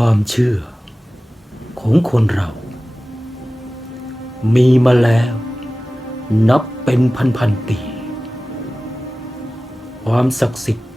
ความเชื่อของคนเรา มีมาแล้วนับเป็นพันๆปี ความศักดิ์สิทธิ์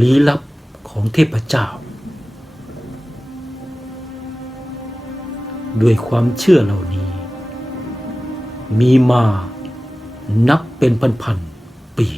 ลี้ลับของเทพเจ้า ด้วยความเชื่อเหล่านี้ มีมานับเป็นพันๆปี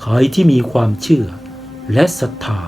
ใครที่มีความเชื่อและศรัทธา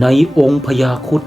ในองค์พญาครุด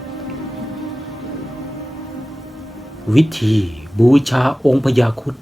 วิธีบูชาองค์พญาครุด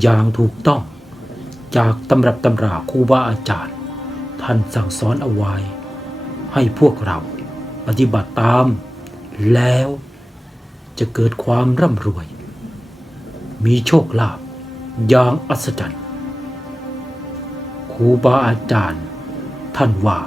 อย่างถูกต้อง จากตำรับตำราครูบาอาจารย์ ท่านสั่งสอนเอาไว้ ให้พวกเราปฏิบัติตาม แล้วจะเกิดความร่ำรวย มีโชคลาภอย่างอัศจรรย์ครูบาอาจารย์ ท่านว่า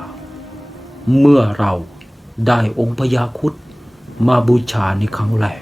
เมื่อเรา ได้องค์พญาคุดมาบูชาในครั้งแรก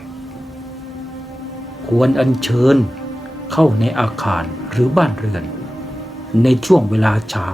ควรอัญเชิญเข้าในอาคารหรือบ้านเรือน ในช่วงเวลาเช้า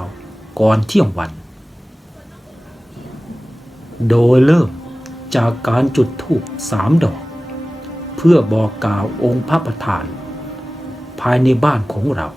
ก่อนเที่ยงวัน โดยเริ่มจากการจุดธูปสามดอก เพื่อบอกกล่าวองค์พระประธาน ภายในบ้านของเรา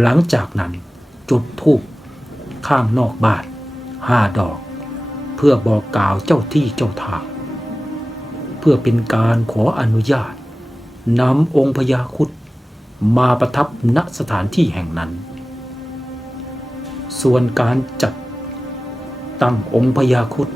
หลังจากนั้นจุดธูปข้างนอกบ้านห้าดอก เพื่อบอกกล่าวเจ้าที่เจ้าทาง เพื่อเป็นการขออนุญาตนำองค์พญาครุดมาประทับณสถานที่แห่งนั้น ส่วนการจัดตั้งองค์พญาครุด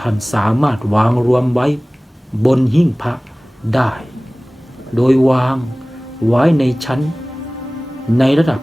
ท่านสามารถวางรวมไว้บนหิ้งพระได้ โดยวางไว้ในชั้น ในระดับ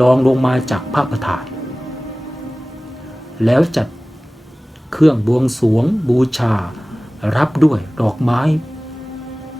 รองลงมาจากพระประธาน แล้วจัด เครื่องบวงสวงบูชา รับด้วยดอกไม้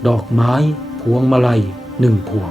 ดอกไม้ พวงมาลัยหนึ่งพวง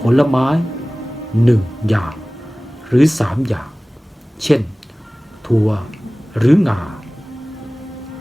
ผลไม้หนึ่งอย่าง หรือสามอย่าง เช่น ถั่วหรืองา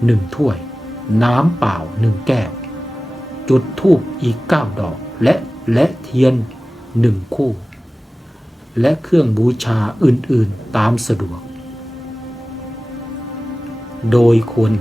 หนึ่งถ้วย น้ำเปล่าหนึ่งแก้ว จุดธูปอีกเก้าดอกและและเทียนหนึ่งคู่ และเครื่องบูชาอื่นๆตามสะดวก โดยควร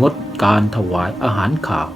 งดการถวายอาหารขาว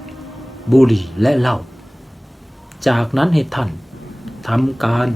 บุหรี่และเหล้า จากนั้นให้ท่านทำการ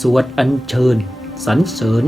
สวดอัญเชิญสรรเสริญ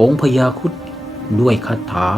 องค์พญาคุดด้วยคาถา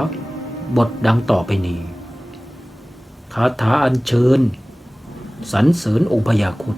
บทดังต่อไปนี้ คาถาอัญเชิญสรรเสริญองค์พญาคุด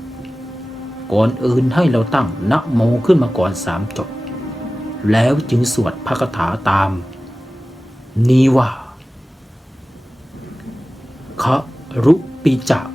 ก่อนอื่นให้เราตั้งนะโมขึ้นมาก่อนสามจบ แล้วจึงสวดพระคาถาตาม นีวาครุปิจัก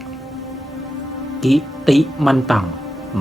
กิติมันตัง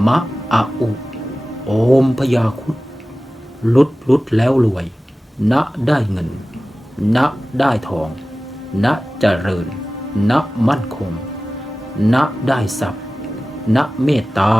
มะอะอุ โอมพยาคุดลุดลุดแล้วรวย ณได้เงิน ณได้ทอง ณเจริญ ณมั่นคง ณได้ทรัพย์ ณเมตตา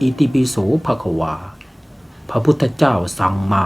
อิติปิโสภควา พระพุทธเจ้าสั่งมา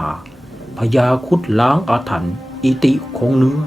พยาคุดล้างอาถรรพ์ อิติคงเนื้อ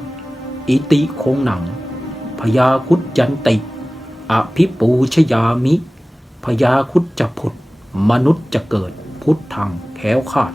อิติคงหนัง พยาคุดยันติอภิปูชยามิ พยาคุดจะผุด มนุษย์จะเกิด พุทธังแขวขาด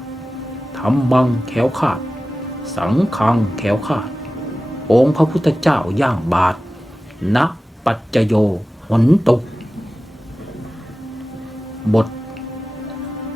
ธรรมังแขวขาด สังฆังแขวขาด องค์พระพุทธเจ้าย่างบาทณปัจจโยหนตุก บท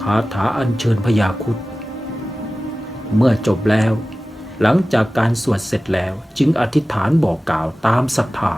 คาถาอัญเชิญพยาคุดเมื่อจบแล้ว หลังจากการสวดเสร็จแล้วจึงอธิษฐานบอกกล่าวตามศรัทธา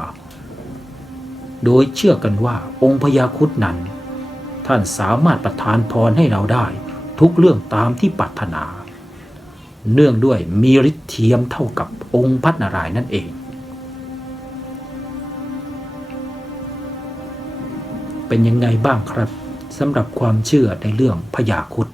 โดยเชื่อกันว่าองค์พญาครุดนั้น ท่านสามารถประทานพรให้เราได้ ทุกเรื่องตามที่ปรารถนา เนื่องด้วยมีฤทธิ์เทียมเท่ากับองค์พัฒนารายนั่นเอง เป็นยังไงบ้างครับสำหรับความเชื่อในเรื่องพญาครุด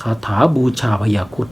คาถาบูชาพญาครุด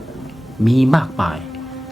มีมากมาย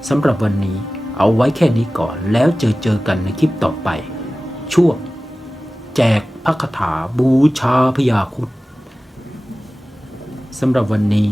สำหรับวันนี้เอาไว้แค่นี้ก่อนแล้วเจอเจอกันในคลิปต่อไป ช่วงแจกพระคาถาบูชาพญาครุดสำหรับวันนี้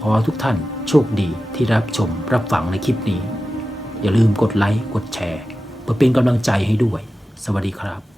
ขอทุกท่านโชคดีที่รับชมรับฟังในคลิปนี้ อย่าลืมกดไลค์กดแชร์ เพื่อเป็นกำลังใจให้ด้วย สวัสดีครับ